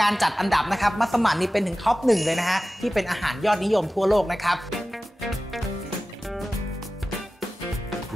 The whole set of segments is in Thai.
การจัดอันดับนะครับมัสมั่นนี่เป็นถึงท็อปหนึ่งเลยนะฮะที่เป็นอาหารยอดนิยมทั่วโลกนะครับ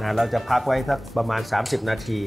นะเราจะพักไว้สักประมาณ 30 นาที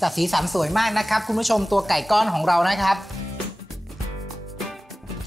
แต่สีสันสวยมากนะครับ คุณผู้ชมตัวไก่ก้อนของเรานะครับ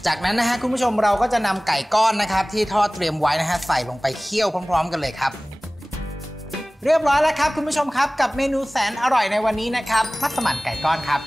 จากนั้นนะฮะคุณผู้ชมเราก็จะนำไก่ก้อนนะครับ ที่ทอดเตรียมไว้นะฮะใส่ลงไปเคี่ยวพร้อม ๆ กันเลยครับ เรียบร้อยแล้วครับ คุณผู้ชมครับกับเมนูแสนอร่อยในวันนี้นะครับมัสมั่นไก่ก้อนครับ